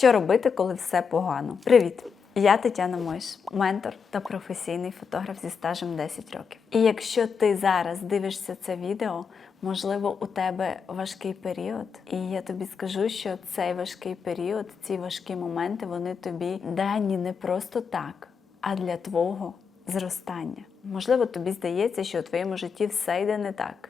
Що робити, коли все погано? Привіт! Я Тетяна Мойш, ментор та професійний фотограф зі стажем 10 років. І якщо ти зараз дивишся це відео, можливо, у тебе важкий період, і я тобі скажу, що цей важкий період, ці важкі моменти, вони тобі дані не просто так, а для твого зростання. Можливо, тобі здається, що у твоєму житті все йде не так,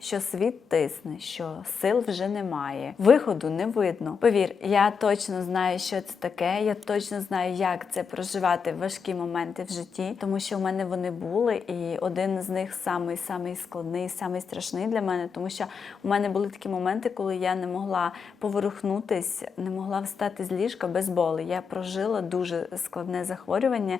що світ тисне, що сил вже немає, виходу не видно. Повір, я точно знаю, що це таке. Я точно знаю, як це проживати важкі моменти в житті, тому що в мене вони були, і один з них самий самий складний, самий страшний для мене, тому що у мене були такі моменти, коли я не могла поворухнутись, не могла встати з ліжка без болі. Я прожила дуже складне захворювання,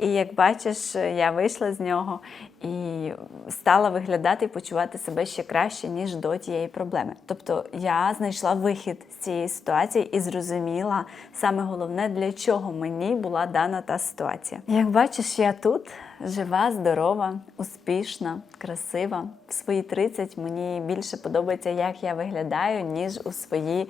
і як бачиш, я вийшла з нього і стала виглядати і почувати себе ще краще, ніж до тієї проблеми. Тобто я знайшла вихід з цієї ситуації і зрозуміла саме головне, для чого мені була дана та ситуація. Як бачиш, я тут жива, здорова, успішна, красива. В свої 30 мені більше подобається, як я виглядаю, ніж у свої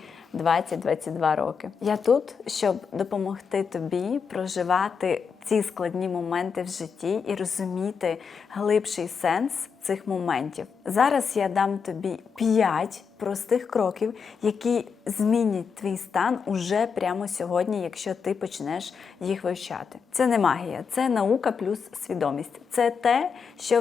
20-22 роки. Я тут, щоб допомогти тобі проживати ці складні моменти в житті і розуміти глибший сенс цих моментів. Зараз я дам тобі 5 простих кроків, які змінять твій стан уже прямо сьогодні, якщо ти почнеш їх вивчати. Це не магія, це наука плюс свідомість. Це те, що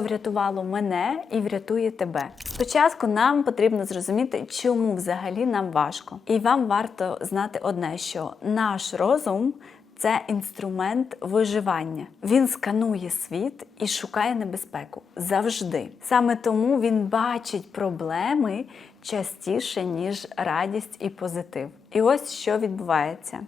врятувало мене і врятує тебе. Спочатку нам потрібно зрозуміти, чому взагалі нам важко. І вам варто знати одне, що наш розум. Це інструмент виживання. Він сканує світ і шукає небезпеку завжди. Саме тому він бачить проблеми частіше, ніж радість і позитив. І ось що відбувається: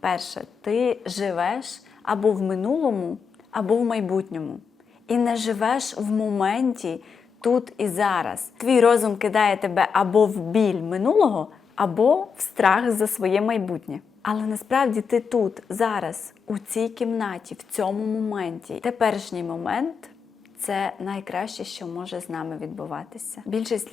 перше, ти живеш або в минулому, або в майбутньому, і не живеш в моменті тут і зараз. Твій розум кидає тебе або в біль минулого, або в страх за своє майбутнє. Але насправді ти тут, зараз, у цій кімнаті, в цьому моменті. Теперішній момент це найкраще, що може з нами відбуватися. Більшість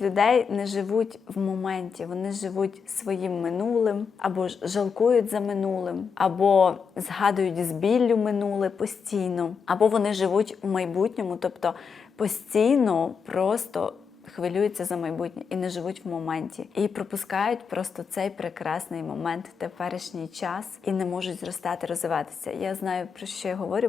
людей не живуть в моменті, вони живуть своїм минулим, або ж жалкують за минулим, або згадують з біллю минуле постійно, або вони живуть у майбутньому, тобто постійно просто хвилюються за майбутнє і не живуть в моменті, і пропускають просто цей прекрасний момент, теперішній час, і не можуть зростати, розвиватися. Я знаю про що я говорю,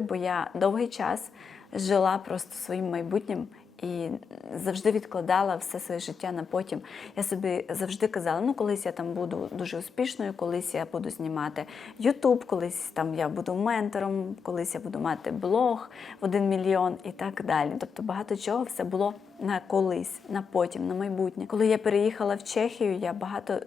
бо я довгий час жила просто своїм майбутнім. І завжди відкладала все своє життя на потім. Я собі завжди казала, ну колись я там буду дуже успішною, колись я буду знімати Ютуб, колись там я буду ментором, колись я буду мати блог в один мільйон і так далі. Тобто багато чого все було на колись, на потім, на майбутнє. Коли я переїхала в Чехію, я багато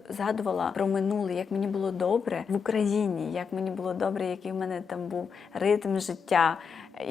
згадувала про минуле, як мені було добре в Україні, як мені було добре, який в мене там був ритм життя.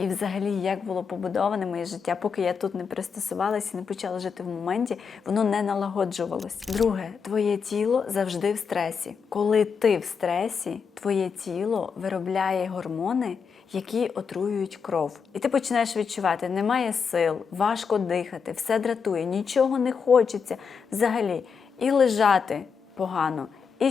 І взагалі, як було побудоване моє життя, поки я тут не пристосувалася не почала жити в моменті, воно не налагоджувалось. Друге, твоє тіло завжди в стресі. Коли ти в стресі, твоє тіло виробляє гормони, які отруюють кров. І ти починаєш відчувати, немає сил, важко дихати, все дратує, нічого не хочеться взагалі. І лежати погано, і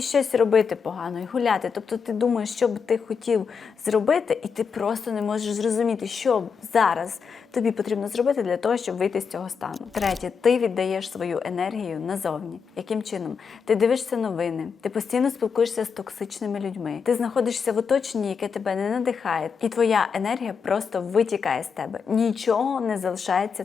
щось робити погано, і гуляти. Тобто ти думаєш, що б ти хотів зробити, і ти просто не можеш зрозуміти, що зараз тобі потрібно зробити для того, щоб вийти з цього стану. Третє, ти віддаєш свою енергію назовні. Яким чином? Ти дивишся новини, ти постійно спілкуєшся з токсичними людьми, ти знаходишся в оточенні, яке тебе не надихає, і твоя енергія просто витікає з тебе. Нічого не залишається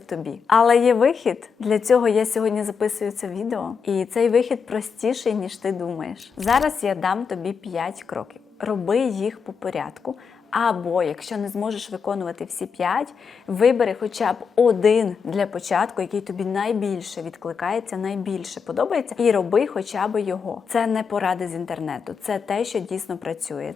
тобі. Але є вихід. Для цього я сьогодні записую це відео, і цей вихід простіший, ніж ти думаєш. Зараз я дам тобі 5 кроків. Роби їх по порядку. Або, якщо не зможеш виконувати всі п'ять, вибери хоча б один для початку, який тобі найбільше відкликається, найбільше подобається, і роби хоча б його. Це не поради з інтернету, це те, що дійсно працює.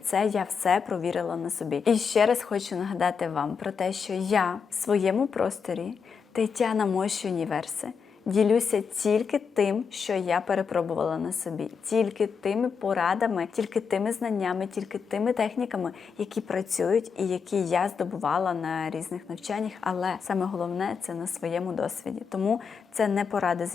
Це я все провірила на собі. І ще раз хочу нагадати вам про те, що я в своєму просторі Тетяна Мощ Універси. Ділюся тільки тим, що я перепробувала на собі, тільки тими порадами, тільки тими знаннями, тільки тими техніками, які працюють і які я здобувала на різних навчаннях. Але саме головне це на своєму досвіді. Тому це не поради з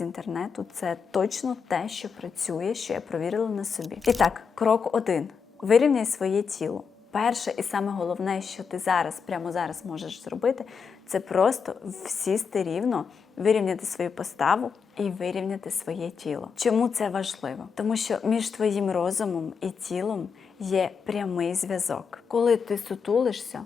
інтернету, це точно те, що працює, що я провірила на собі. І так, крок один. Вирівняй своє тіло. Перше і саме головне, що ти зараз, прямо зараз можеш зробити, це просто сісти рівно, вирівняти свою поставу і вирівняти своє тіло. Чому це важливо? Тому що між твоїм розумом і тілом є прямий зв'язок. Коли ти сутулишся,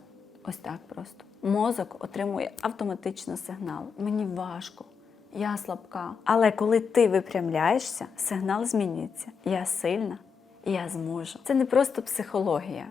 ось так просто, мозок отримує автоматично сигнал. Мені важко. Я слабка. Але коли ти випрямляєшся, сигнал змінюється. Я сильна, я зможу. Це не просто психологія,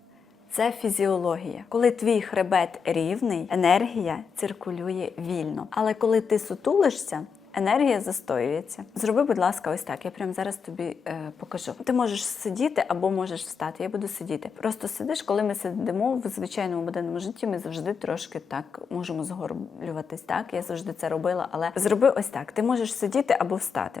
це фізіологія. Коли твій хребет рівний, енергія циркулює вільно. Але коли ти сутулишся, енергія застоюється. Зроби, будь ласка, ось так. Я прямо зараз тобі е, покажу. Ти можеш сидіти або можеш встати. Я буду сидіти. Просто сидиш, коли ми сидимо в звичайному буденному житті, ми завжди трошки так можемо згорблюватись. Так, я завжди це робила. Але зроби ось так: ти можеш сидіти або встати.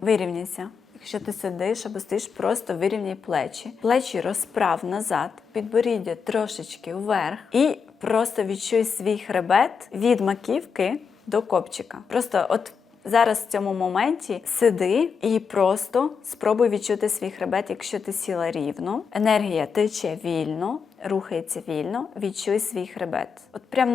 Вирівняйся. Якщо ти сидиш або стоїш, просто вирівняй плечі. Плечі розправ назад, підборіддя трошечки вверх і просто відчуй свій хребет від маківки до копчика. Просто от зараз в цьому моменті сиди і просто спробуй відчути свій хребет, якщо ти сіла рівно. Енергія тече вільно, рухається вільно, відчуй свій хребет. От прям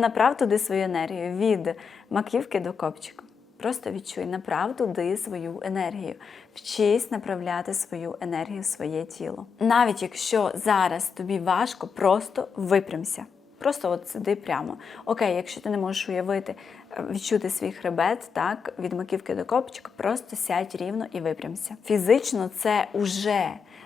направ туди свою енергію від маківки до копчика. Просто відчуй, направ туди свою енергію. Вчись направляти свою енергію в своє тіло. Навіть якщо зараз тобі важко, просто випрямся. Просто от сиди прямо. Окей, якщо ти не можеш уявити, е, відчути свій хребет, так, від маківки до копчика, просто сядь рівно і випрямся. Фізично це уже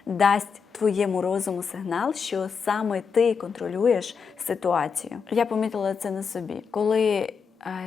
дасть твоєму розуму сигнал, що саме ти контролюєш ситуацію. Я помітила це на собі. Коли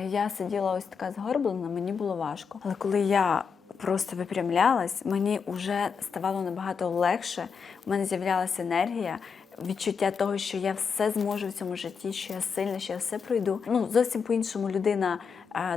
я сиділа ось така згорблена, мені було важко. Але коли я просто випрямлялась, мені вже ставало набагато легше. У мене з'являлася енергія, відчуття того, що я все зможу в цьому житті, що я сильна, що я все пройду. Ну зовсім по-іншому людина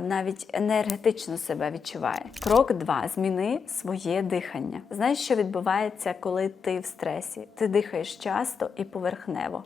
навіть енергетично себе відчуває. Крок два: зміни своє дихання. Знаєш, що відбувається, коли ти в стресі? Ти дихаєш часто і поверхнево.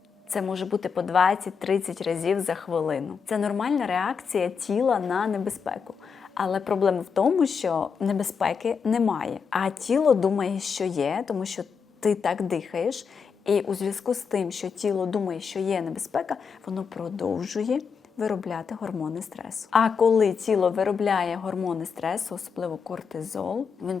Це може бути по 20-30 разів за хвилину. Це нормальна реакція тіла на небезпеку. Але проблема в тому, що небезпеки немає. А тіло думає, що є, тому що ти так дихаєш. І у зв'язку з тим, що тіло думає, що є небезпека, воно продовжує виробляти гормони стресу. А коли тіло виробляє гормони стресу, особливо кортизол, він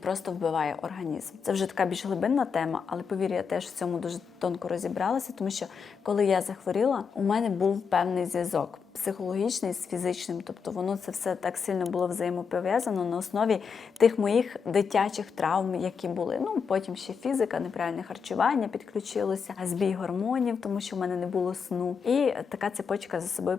просто вбиває організм. Це вже така більш глибинна тема, але повір, теж в цьому дуже тонко розібралася, тому що коли я захворіла, у мене був певний зв'язок. Психологічний з фізичним, тобто воно це все так сильно було взаємопов'язано на основі тих моїх дитячих травм, які були. Ну потім ще фізика, неправильне харчування підключилося, збій гормонів, тому що в мене не було сну. І така цепочка за собою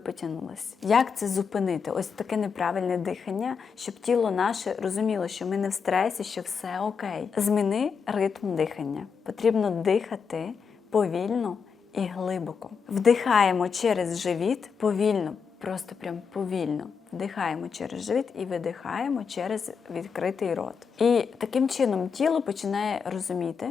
потягнулася. Як це зупинити? Ось таке неправильне дихання, щоб тіло наше розуміло, що ми не в стресі, що все окей. Зміни ритм дихання. Потрібно дихати повільно і глибоко. Вдихаємо через живіт повільно, просто прям повільно. Вдихаємо через живіт і видихаємо через відкритий рот. І таким чином тіло починає розуміти.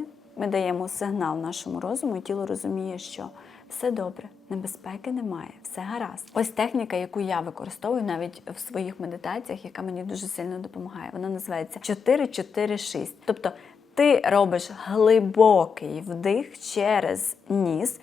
Ми даємо сигнал нашому розуму, і тіло розуміє, що все добре, небезпеки немає, все гаразд. Ось техніка, яку я використовую навіть в своїх медитаціях, яка мені дуже сильно допомагає. Вона називається 4-4-6. Тобто ти робиш глибокий вдих через ніс,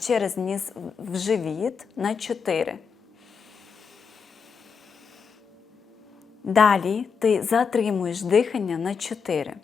через ніс в живіт на 4. Далі ти затримуєш дихання на 4.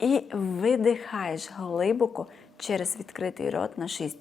І видихаєш глибоко через відкритий рот на 6.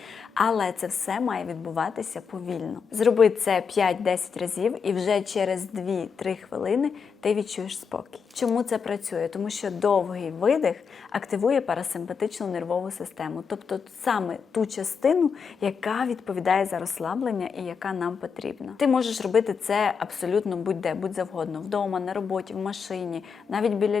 Але це все має відбуватися повільно. Зроби це 5-10 разів, і вже через 2-3 хвилини ти відчуєш спокій. Чому це працює? Тому що довгий видих активує парасимпатичну нервову систему, тобто саме ту частину, яка відповідає за розслаблення і яка нам потрібна. Ти можеш робити це абсолютно будь-де, будь завгодно, вдома, на роботі, в машині, навіть біля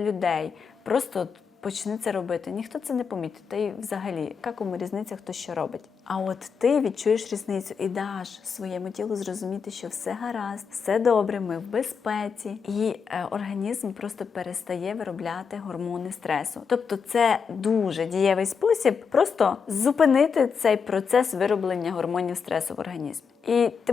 людей. Просто почни це робити. Ніхто це не помітить. Та й взагалі, яка кому різниця, хто що робить. А от ти відчуєш різницю і даш своєму тілу зрозуміти, що все гаразд, все добре, ми в безпеці, і е, організм просто перестає виробляти гормони стресу. Тобто, це дуже дієвий спосіб просто зупинити цей процес вироблення гормонів стресу в організмі. І ти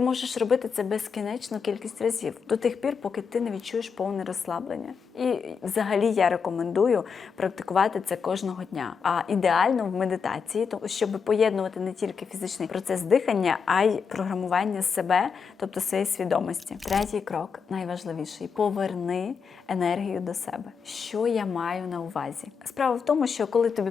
можеш робити це безкінечну кількість разів до тих пір, поки ти не відчуєш повне розслаблення. І взагалі я рекомендую практикувати це кожного дня. А ідеально в медитації, щоб поєднувати не тільки фізичний процес дихання, а й програмування себе, тобто своєї свідомості. Третій крок найважливіший поверни енергію до себе. Що я маю на увазі? Справа в тому, що коли тобі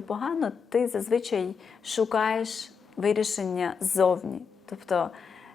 погано, ти зазвичай шукаєш вирішення ззовні. Тобто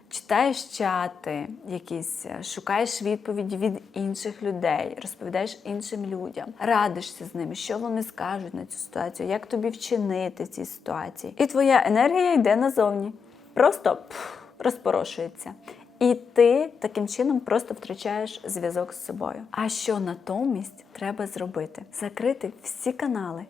читаєш чати, якісь, шукаєш відповіді від інших людей, розповідаєш іншим людям, радишся з ними, що вони скажуть на цю ситуацію, як тобі вчинити в цій ситуації. І твоя енергія йде назовні. Просто пф, розпорошується. І ти таким чином просто втрачаєш зв'язок з собою. А що натомість треба зробити? Закрити всі канали.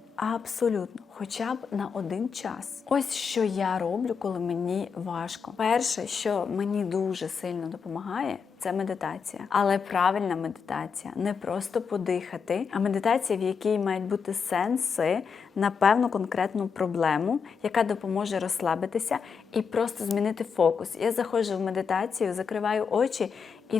Абсолютно, хоча б на один час. Ось що я роблю, коли мені важко. Перше, що мені дуже сильно допомагає, це медитація. Але правильна медитація не просто подихати, а медитація, в якій мають бути сенси на певну конкретну проблему, яка допоможе розслабитися і просто змінити фокус. Я заходжу в медитацію, закриваю очі і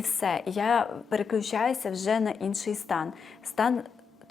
все. Я переключаюся вже на інший стан. Стан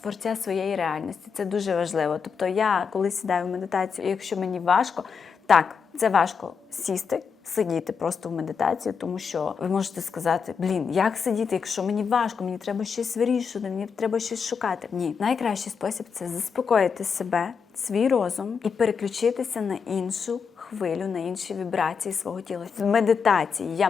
творця своєї реальності. Це дуже важливо. Тобто, я коли сідаю в медитацію, і якщо мені важко, так, це важко сісти. Сидіти просто в медитації, тому що ви можете сказати, блін, як сидіти, якщо мені важко, мені треба щось вирішувати, мені треба щось шукати. Ні, найкращий спосіб це заспокоїти себе, свій розум і переключитися на іншу хвилю, на інші вібрації свого тіла. В медитації я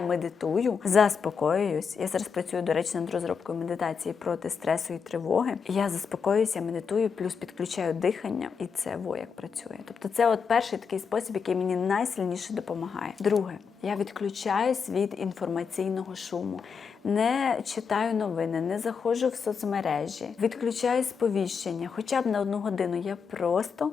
медитую, заспокоююсь. Я зараз працюю, до речі, над розробкою медитації проти стресу і тривоги. Я заспокоююся, медитую, плюс підключаю дихання, і це во як працює. Тобто, це от перший такий спосіб, який мені найсильніше допомагає. Друге, я відключаюсь від інформаційного шуму. Не читаю новини, не заходжу в соцмережі, відключаю сповіщення. Хоча б на одну годину я просто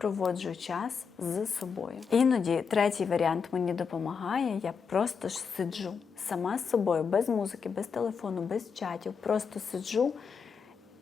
проводжу час з собою. Іноді третій варіант мені допомагає. Я просто ж сиджу сама з собою, без музики, без телефону, без чатів. Просто сиджу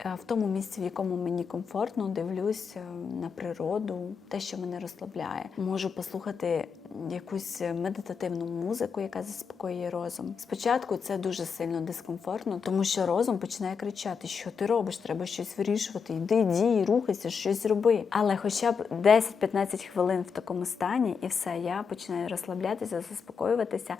в тому місці, в якому мені комфортно, дивлюсь е, на природу, те, що мене розслабляє. Можу послухати якусь медитативну музику, яка заспокоює розум. Спочатку це дуже сильно дискомфортно, тому що розум починає кричати, що ти робиш, треба щось вирішувати. Йди, дій, рухайся, щось роби. Але хоча б 10-15 хвилин в такому стані, і все, я починаю розслаблятися, заспокоюватися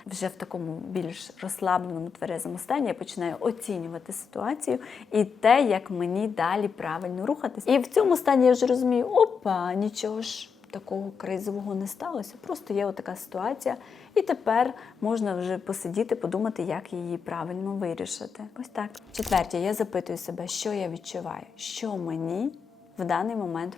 вже в такому більш розслабленому тверезому стані. Я починаю оцінювати ситуацію і те, як мені далі правильно рухатись. І в цьому стані я вже розумію, опа, нічого ж такого кризового не сталося. Просто є отака ситуація, і тепер можна вже посидіти, подумати, як її правильно вирішити. Ось так. Четверте, я запитую себе, що я відчуваю, що мені в даний момент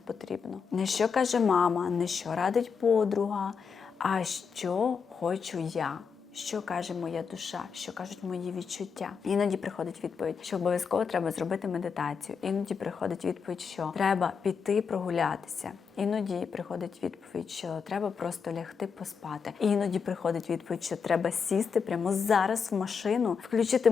потрібно. Не що каже мама, не що радить подруга, а що хочу я. Що каже моя душа, що кажуть мої відчуття? Іноді приходить відповідь, що обов'язково треба зробити медитацію. Іноді приходить відповідь, що треба піти прогулятися. Іноді приходить відповідь, що треба просто лягти поспати. Іноді приходить відповідь, що треба сісти прямо зараз в машину, включити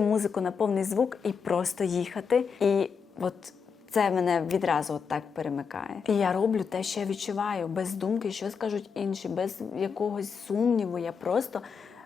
музику на повний звук і просто їхати. І от це мене відразу от так перемикає. І я роблю те, що я відчуваю, без думки, що скажуть інші, без якогось сумніву. Я просто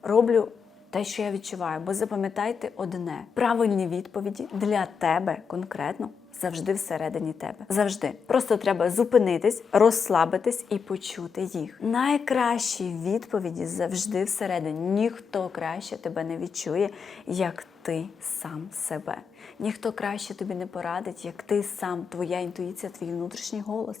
роблю те, що я відчуваю. Бо запам'ятайте одне: правильні відповіді для тебе конкретно. Завжди всередині тебе. Завжди. Просто треба зупинитись, розслабитись і почути їх. Найкращі відповіді завжди всередині. Ніхто краще тебе не відчує, як ти сам себе. Ніхто краще тобі не порадить, як ти сам, твоя інтуїція, твій внутрішній голос.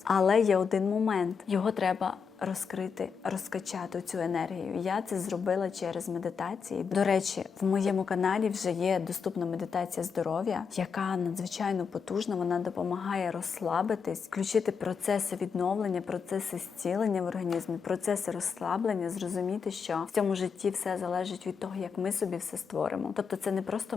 Але є один момент: його треба розкрити, розкачати цю енергію. Я це зробила через медитації. До речі, в моєму каналі вже є доступна медитація здоров'я, яка надзвичайно потужна. Вона допомагає розслабитись, включити процеси відновлення, процеси зцілення в організмі, процеси розслаблення, зрозуміти, що в цьому житті все залежить від того, як ми собі все створимо. Тобто, це не просто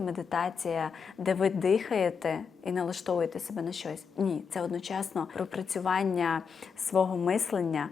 медитація, де ви дихаєте і налаштовуєте себе на щось. Ні, це одночасно пропрацювання свого мислення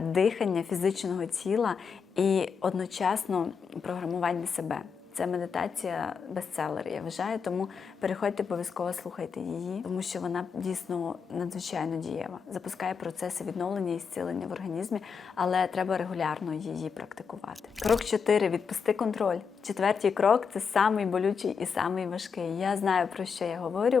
дихання фізичного тіла і одночасно програмування себе. Це медитація бестселер, я вважаю, тому переходьте обов'язково слухайте її, тому що вона дійсно надзвичайно дієва. Запускає процеси відновлення і зцілення в організмі, але треба регулярно її практикувати. Крок 4. Відпусти контроль. Четвертий крок це самий болючий і самий важкий. Я знаю про що я говорю,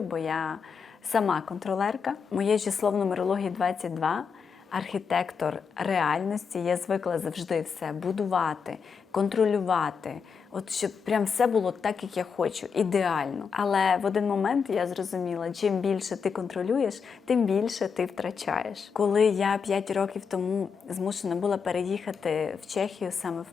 бо я сама контролерка. Моє число в нумерології 22 архітектор реальності. Я звикла завжди все будувати, контролювати. От щоб прям все було так, як я хочу, ідеально. Але в один момент я зрозуміла, чим більше ти контролюєш, тим більше ти втрачаєш. Коли я 5 років тому змушена була переїхати в Чехію саме в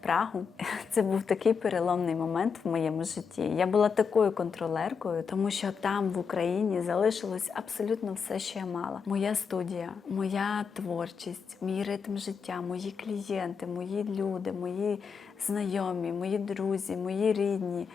Прагу, це був такий переломний момент в моєму житті. Я була такою контролеркою, тому що там в Україні залишилось абсолютно все, що я мала. Моя студія, моя творчість, мій ритм життя, мої клієнти, мої люди, мої знайомі, мої друзі, мої рідні.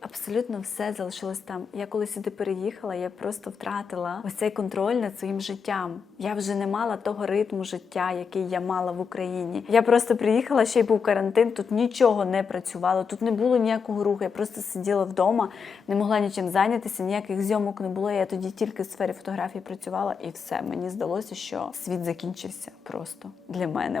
Абсолютно все залишилось там. Я коли сюди переїхала, я просто втратила ось цей контроль над своїм життям. Я вже не мала того ритму життя, який я мала в Україні. Я просто приїхала, ще й був карантин, тут нічого не працювало, тут не було ніякого руху. Я просто сиділа вдома, не могла нічим зайнятися, ніяких зйомок не було. Я тоді тільки в сфері фотографії працювала, і все. Мені здалося, що світ закінчився просто для мене.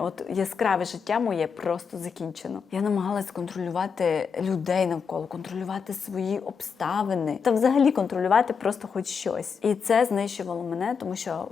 От яскраве життя моє просто закінчено. Я намагалась контролювати людей навколо, контролювати свої обставини та взагалі контролювати просто хоч щось. І це знищувало мене, тому що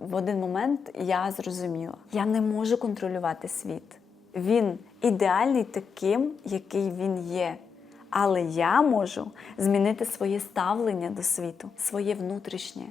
в один момент я зрозуміла, я не можу контролювати світ. Він ідеальний таким, який він є. Але я можу змінити своє ставлення до світу, своє внутрішнє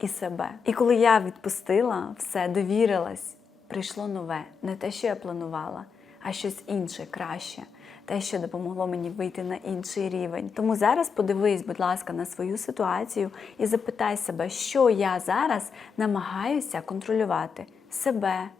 і себе. І коли я відпустила все, довірилась, прийшло нове, не те, що я планувала, а щось інше, краще, те, що допомогло мені вийти на інший рівень. Тому зараз подивись, будь ласка, на свою ситуацію і запитай себе, що я зараз намагаюся контролювати себе,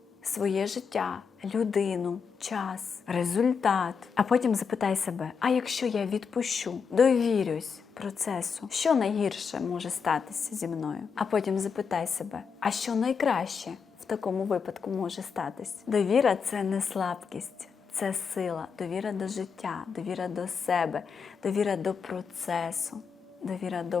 своє життя, людину, час, результат. А потім запитай себе: а якщо я відпущу, довірюсь процесу, що найгірше може статися зі мною? А потім запитай себе, а що найкраще в такому випадку може статись? Довіра це не слабкість. Це сила, довіра до життя, довіра до себе, довіра до процесу, довіра до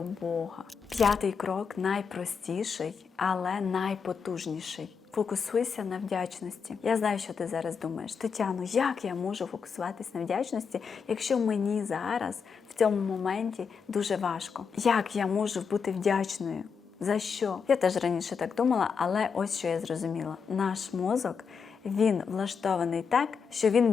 Бога. П'ятий крок найпростіший, але найпотужніший. Фокусуйся на вдячності. Я знаю, що ти зараз думаєш. Тетяно, як я можу фокусуватись на вдячності, якщо мені зараз в цьому моменті дуже важко? Як я можу бути вдячною? За що? Я теж раніше так думала, але ось що я зрозуміла: наш мозок він влаштований так, що він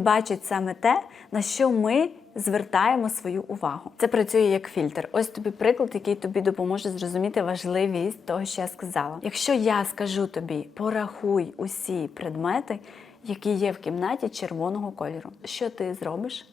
бачить саме те, на що ми звертаємо свою увагу. Це працює як фільтр. Ось тобі приклад, який тобі допоможе зрозуміти важливість того, що я сказала. Якщо я скажу тобі, порахуй усі предмети, які є в кімнаті червоного кольору, що ти зробиш?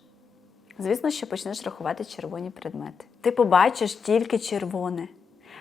Звісно, що почнеш рахувати червоні предмети. Ти побачиш тільки червоне.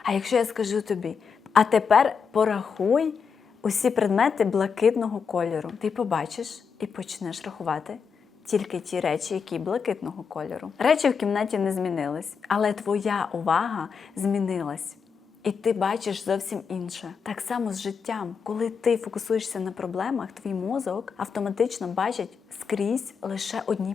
А якщо я скажу тобі, а тепер порахуй усі предмети блакитного кольору, ти побачиш і почнеш рахувати тільки ті речі, які блакитного кольору. Речі в кімнаті не змінились, але твоя увага змінилась. І ти бачиш зовсім інше. Так само з життям. Коли ти фокусуєшся на проблемах, твій мозок автоматично бачить скрізь лише одні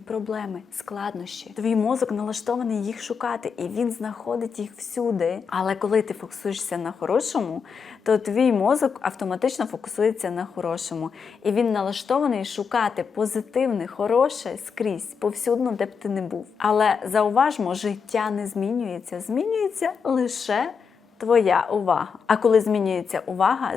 проблеми, складнощі. Твій мозок налаштований їх шукати, і він знаходить їх всюди. Але коли ти фокусуєшся на хорошому, то твій мозок автоматично фокусується на хорошому. І він налаштований шукати позитивне, хороше скрізь, повсюдно, де б ти не був. Але зауважмо, життя не змінюється, змінюється лише твоя увага. А коли змінюється увага,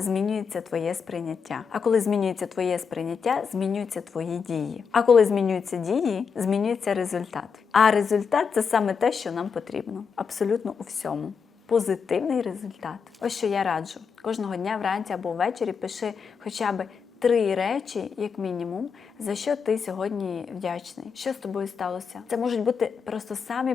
змінюється твоє сприйняття. А коли змінюється твоє сприйняття, змінюються твої дії. А коли змінюються дії, змінюється результат. А результат це саме те, що нам потрібно. Абсолютно у всьому. Позитивний результат. Ось що я раджу. Кожного дня вранці або ввечері пиши хоча б три речі, як мінімум, за що ти сьогодні вдячний. Що з тобою сталося? Це можуть бути просто самі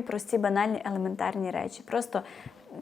прості, банальні, елементарні речі. Просто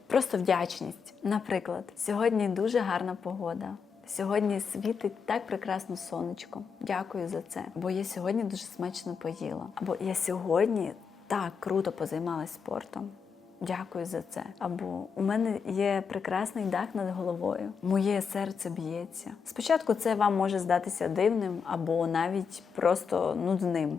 Просто вдячність. Наприклад, сьогодні дуже гарна погода. Сьогодні світить так прекрасно сонечко. Дякую за це. Бо я сьогодні дуже смачно поїла. Або я сьогодні так круто позаймалась спортом. Дякую за це. Або у мене є прекрасний дах над головою, моє серце б'ється. Спочатку це вам може здатися дивним або навіть просто нудним.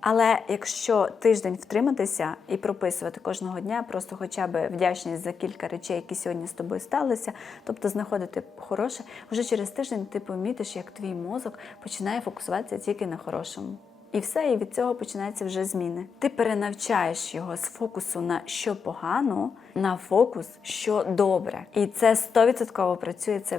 Але якщо тиждень втриматися і прописувати кожного дня, просто хоча б вдячність за кілька речей, які сьогодні з тобою сталися, тобто знаходити хороше, вже через тиждень ти помітиш, як твій мозок починає фокусуватися тільки на хорошому. І все, і від цього починаються вже зміни. Ти перенавчаєш його з фокусу на що погано, на фокус, що добре. І це 100% працює, це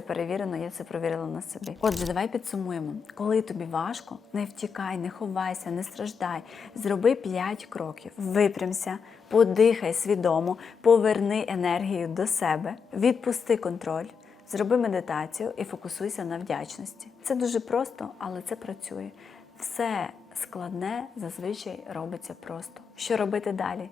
перевірено, я це перевірила на собі. Отже, давай підсумуємо. Коли тобі важко, не втікай, не ховайся, не страждай. Зроби 5 кроків. Випрямся, подихай свідомо, поверни енергію до себе, відпусти контроль. Зроби медитацію і фокусуйся на вдячності. Це дуже просто, але це працює. Все складне зазвичай робиться просто. Що робити далі?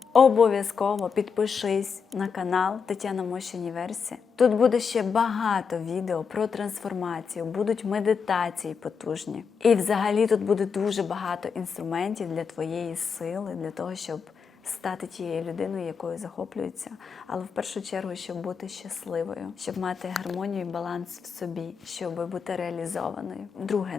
Обов'язково підпишись на канал Тетяна Мощ Універсі. Тут буде ще багато відео про трансформацію, будуть медитації потужні. І взагалі тут буде дуже багато інструментів для твоєї сили, для того, щоб стати тією людиною, якою захоплюються, але в першу чергу, щоб бути щасливою, щоб мати гармонію і баланс в собі, щоб бути реалізованою. Друге,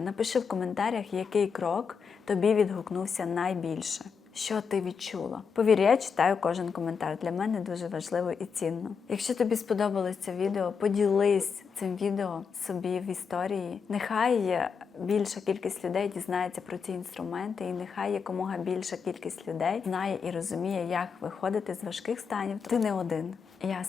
напиши в коментарях, який крок тобі відгукнувся найбільше. Що ти відчула? Повір, я читаю кожен коментар. Для мене дуже важливо і цінно. Якщо тобі сподобалось це відео, поділись цим відео собі в історії. Нехай більша кількість людей дізнається про ці інструменти, і нехай якомога більша кількість людей знає і розуміє, як виходити з важких станів. Ти не один. Я з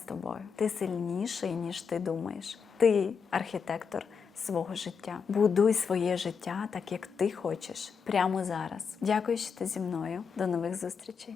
тобою. Ти сильніший, ніж ти думаєш. Ти архітектор свого життя. Будуй своє життя так, як ти хочеш, прямо зараз. Дякую, що ти зі мною. До нових зустрічей.